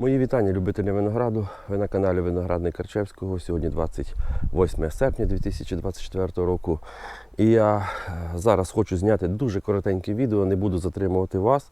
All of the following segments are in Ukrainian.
Мої вітання любителям винограду. Ви на каналі Виноградний Карчевського. Сьогодні 28 серпня 2024 року. І я е, зараз хочу зняти дуже коротеньке відео, не буду затримувати вас.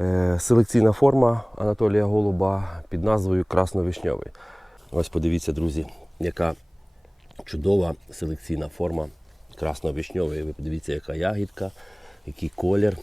Е, Селекційна форма Анатолія Голуба під назвою Красновишньовий. Ось подивіться, друзі, яка чудова селекційна форма красновишньової. Ви подивіться, яка ягідка, який колір.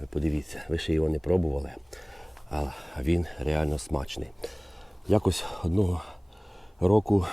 Ви подивіться, ви ще його не пробували, а він реально смачний. Якось одного року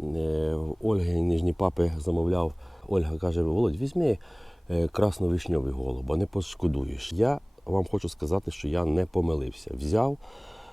е, Ольги Ніжні папи замовляв. Ольга каже, Володь, візьми е, красновишньовий голуб, а не пошкодуєш. Я вам хочу сказати, що я не помилився. Взяв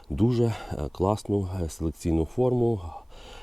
дуже е, класну селекційну форму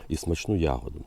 і смачну ягоду.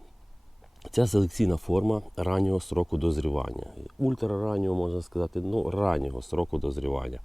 Ця селекційна форма раннього сроку дозрівання. Ультрараннього, можна сказати, ну, раннього сроку дозрівання.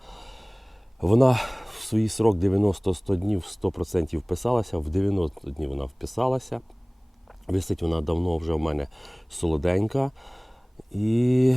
Вона в свій срок 90-100 днів 100% вписалася, в 90 днів вона вписалася. Висить вона давно вже в мене солоденька. І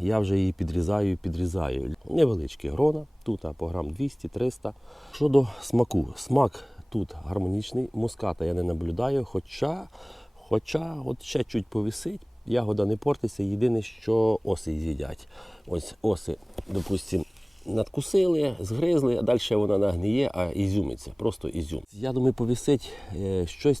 я вже її підрізаю і підрізаю. Невеличкі грона, тут по грам 200-300. Щодо смаку, смак тут гармонічний, муската я не наблюдаю, хоча, хоча от ще чуть повисить, ягода не портиться. Єдине, що оси з'їдять. Ось оси, допустимо, надкусили, згризли, а далі вона нагниє, а ізюмиться, просто ізюм. Я думаю, повисить е, щось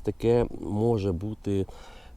таке може бути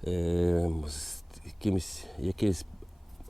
е, з якимось, якимось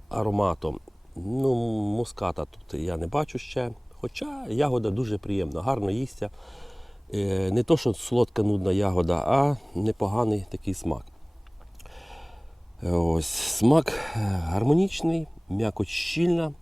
ароматом. Ну, муската тут я не бачу ще. Хоча ягода дуже приємна, гарно їсться. Е, Не то, що солодка нудна ягода, а непоганий такий смак. Ось смак е, гармонічний, м'якоть щільна.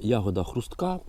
Ягода хрустка.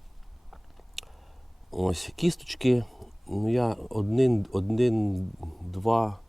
Ось кісточки. Ну, я один, один, два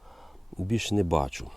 більше не бачу.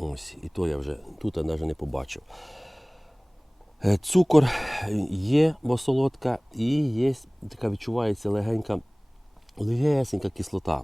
Ось, і то я вже тут я навіть не побачив. Е, Цукор є, бо солодка, і є така відчувається легенька, легесенька кислота.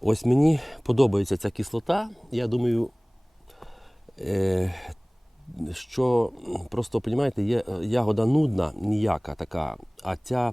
Ось мені подобається ця кислота. Я думаю, е, що просто, розумієте, є е, ягода нудна, ніяка така, а ця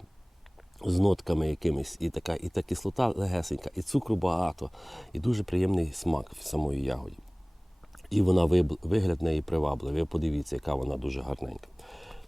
з нотками якимись, і така, і та кислота легесенька, і цукру багато, і дуже приємний смак в самої ягоді. І вона вигляд неї привабливий. Ви подивіться, яка вона дуже гарненька.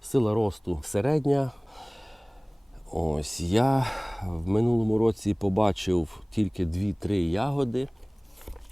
Сила росту середня. Ось я в минулому році побачив тільки 2-3 ягоди.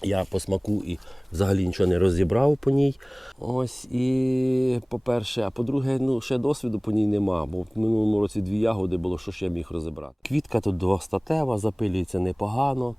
Я по смаку і взагалі нічого не розібрав по ній. Ось і по-перше, а по-друге, ну ще досвіду по ній нема, бо в минулому році дві ягоди було, що ще я міг розібрати. Квітка тут двостатева, запилюється непогано,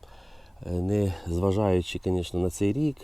е, не зважаючи, звісно, на цей рік.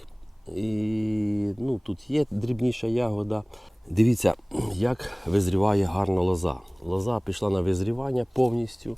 І ну, тут є дрібніша ягода. Дивіться, як визріває гарно лоза. Лоза пішла на визрівання повністю.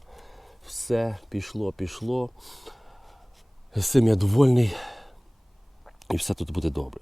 Все пішло, пішло. З цим я довольний. І все тут буде добре.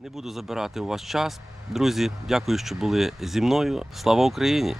Не буду забирати у вас час. Друзі, дякую, що були зі мною. Слава Україні!